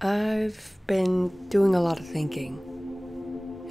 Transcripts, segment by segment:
I've been doing a lot of thinking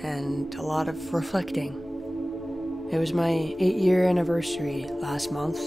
and a lot of reflecting. It was my eight year anniversary last month,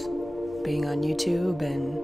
being on YouTube and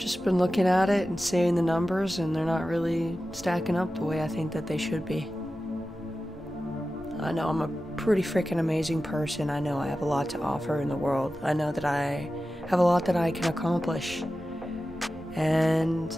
just been looking at it and seeing the numbers, and they're not really stacking up the way I think that they should be. I know I'm a pretty freaking amazing person. I know I have a lot to offer in the world. I know that I have a lot that I can accomplish. And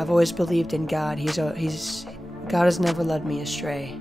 I've always believed in God. He's he's God has never led me astray.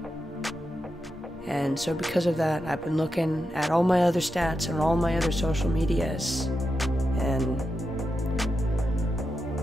And so because of that, I've been looking at all my other stats and all my other social medias. And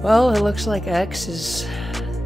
well, it looks like X is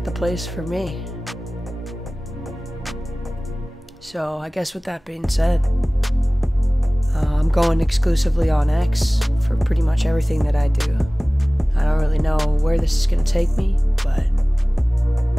the place for me. So I guess with that being said, uh, I'm going exclusively on X for pretty much everything that I do. I don't really know where this is going to take me, but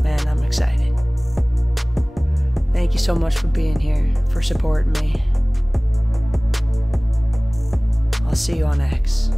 man, I'm excited. Thank you so much for being here, for supporting me. I'll see you on X.